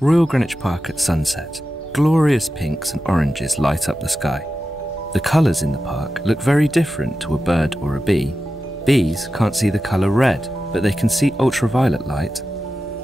Royal Greenwich Park at sunset. Glorious pinks and oranges light up the sky. The colours in the park look very different to a bird or a bee. Bees can't see the colour red, but they can see ultraviolet light.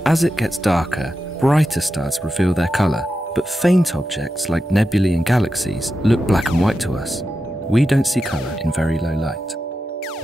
As it gets darker, brighter stars reveal their colour, but faint objects like nebulae and galaxies look black and white to us. We don't see colour in very low light.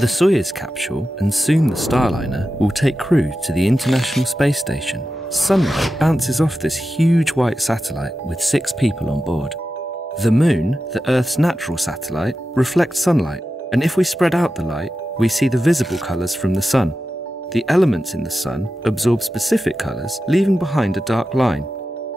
The Soyuz capsule and soon the Starliner will take crew to the International Space Station. Sunlight bounces off this huge white satellite with six people on board. The Moon, the Earth's natural satellite, reflects sunlight, and if we spread out the light, we see the visible colours from the Sun. The elements in the Sun absorb specific colours, leaving behind a dark line.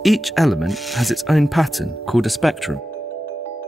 Each element has its own pattern called a spectrum.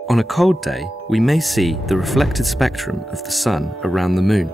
On a cold day, we may see the reflected spectrum of the Sun around the Moon.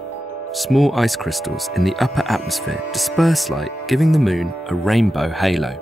Small ice crystals in the upper atmosphere disperse light, giving the Moon a rainbow halo.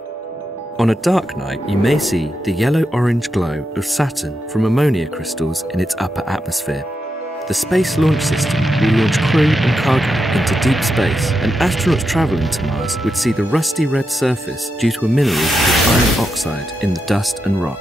On a dark night, you may see the yellow-orange glow of Saturn from ammonia crystals in its upper atmosphere. The Space Launch System will launch crew and cargo into deep space, and astronauts travelling to Mars would see the rusty red surface due to a mineral called iron oxide in the dust and rock.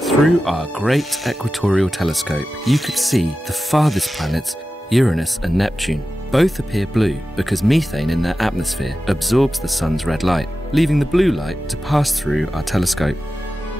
Through our great equatorial telescope, you could see the farthest planets, Uranus and Neptune. Both appear blue because methane in their atmosphere absorbs the sun's red light, leaving the blue light to pass through our telescope.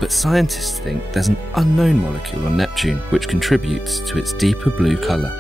But scientists think there's an unknown molecule on Neptune which contributes to its deeper blue colour.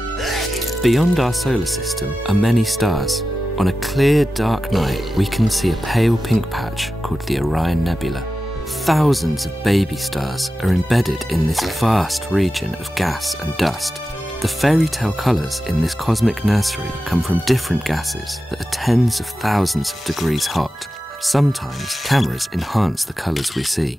Beyond our solar system are many stars. On a clear, dark night, we can see a pale pink patch called the Orion Nebula. Thousands of baby stars are embedded in this vast region of gas and dust. The fairy tale colours in this cosmic nursery come from different gases that are tens of thousands of degrees hot. Sometimes cameras enhance the colours we see.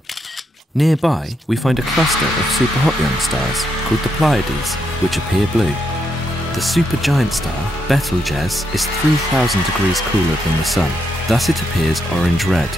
Nearby, we find a cluster of superhot young stars called the Pleiades, which appear blue. The supergiant star, Betelgeuse, is 3,000 degrees cooler than the Sun, thus it appears orange-red.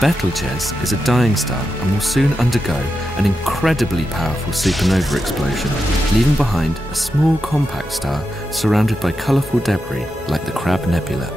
Betelgeuse is a dying star and will soon undergo an incredibly powerful supernova explosion, leaving behind a small compact star surrounded by colourful debris like the Crab Nebula.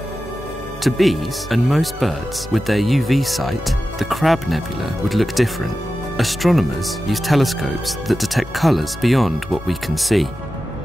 To bees and most birds with their UV sight, the Crab Nebula would look different. Astronomers use telescopes that detect colours beyond what we can see.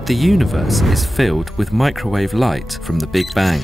The universe is filled with microwave light from the Big Bang.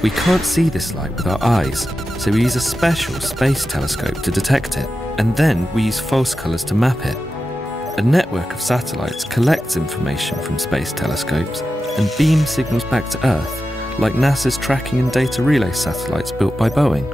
We can't see this light with our eyes, so we use a special space telescope to detect it, and then we use false colours to map it. A network of satellites collects information from space telescopes and beams signals back to Earth, like NASA's tracking and data relay satellites built by Boeing.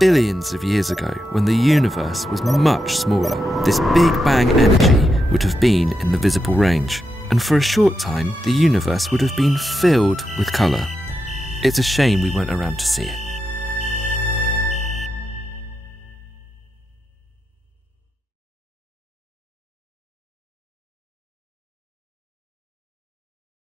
Billions of years ago, when the universe was much smaller, this Big Bang energy would have been in the visible range, and for a short time, the universe would have been filled with colour. It's a shame we weren't around to see it.